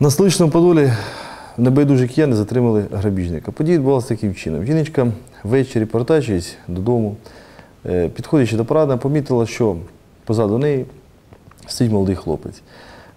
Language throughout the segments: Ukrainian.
На столичному Подолі небайдужі кияни затримали грабіжника. Подія відбувалася таким чином. Жіночка ввечері, повертаючись додому, е, підходячи до парадна, помітила, що позаду неї стоїть молодий хлопець.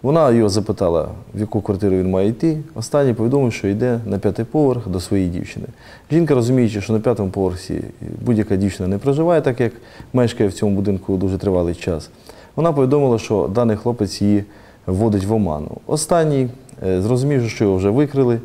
Вона його запитала, в яку квартиру він має йти. Останній повідомив, що йде на п'ятий поверх до своєї дівчини. Жінка, розуміючи, що на п'ятому поверсі будь-яка дівчина не проживає, так як мешкає в цьому будинку дуже тривалий час, вона повідомила, що даний хлопець її вводить в оману. Останній, зрозумівши, що його вже викрили,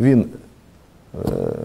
він е,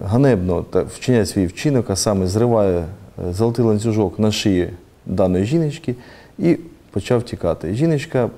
ганебно вчиняє свій вчинок, а саме зриває е, золотий ланцюжок на шиї даної жіночки і почав тікати. Жіночка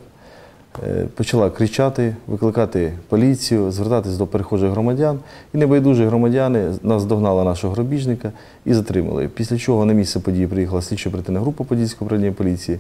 е, почала кричати, викликати поліцію, звертатись до перехожих громадян. І небайдужі громадяни наздогнали нашого гробіжника і затримали. Після чого на місце події приїхала слідчо оперативна група Подільського управління поліції,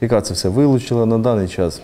яка це все вилучила. На даний час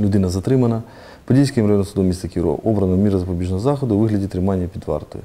людина затримана. Подільським районним судом міста Кіро обрано міру запобіжного заходу у вигляді тримання під вартою.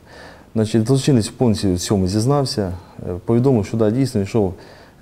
Значить, злочинець в пункті цьому зізнався, е, повідомив, що да, дійсно йшов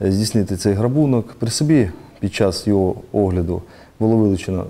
е, здійснити цей грабунок. При собі під час його огляду було вилучено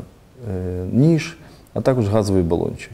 е, ніж, а також газовий балончик.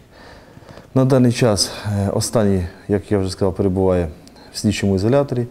На даний час останній, як я вже сказав, перебуває в слідчому ізоляторі.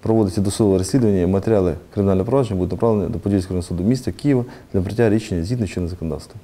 Проводиться досудове розслідування, матеріали кримінального провадження будуть направлені до Подільського суду міста Києва для прийняття рішення згідно з чинним законодавством.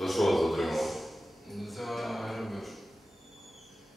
За що вас затримали? За грабеж.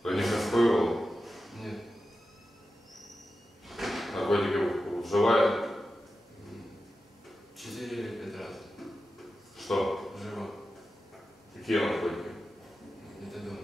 Раніше скоювали? Нет. Наркотики вживаєте? Четыре или пять раз. Що? Живо. Які наркотики? Где-то дома.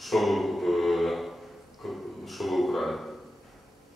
Що ви, е, к- що ви украли?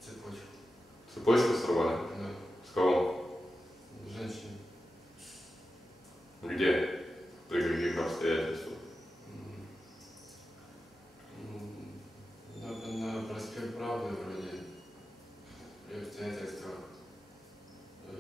Цепочку. Цепочку сорвали? Да. При обстоятельствах. Э,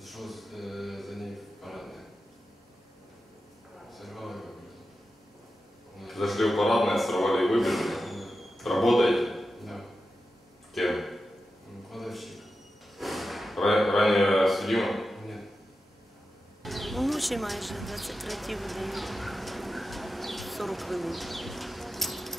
зашел э, за ней в парадное. Сорвал его. На- Зашли в парадное, сорвали и выбежали. Да. Работаете? Да. Кем? М, Кладовщик. Ра- ранее судимо? Нет. Ну, ночі майже 23 години. 40 хвилин.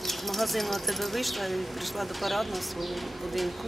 З магазину от тебе вийшла і прийшла до парадного свого будинку.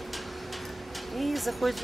І заходить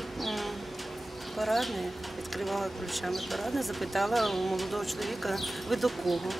парадний, відкривала ключами парадне, запитала у молодого чоловіка, ви до кого?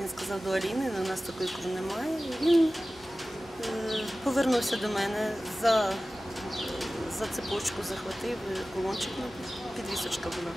Він сказав, до Аліни, але у нас такої кажу, немає. Він е, повернувся до мене за, за цепочку, захватив е, кулончик, ну, підвісочка була.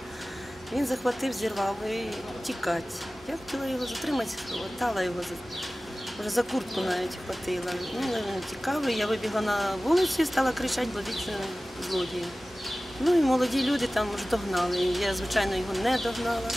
Він захватив, зірвав і тікати. Я хотіла його затримати, хватала його за, вже за куртку навіть хватило. Ну, він я вибігла на вулицю і стала кричати, бо злодії. Ну і молоді люди там вже догнали. Я, звичайно, його не догнала.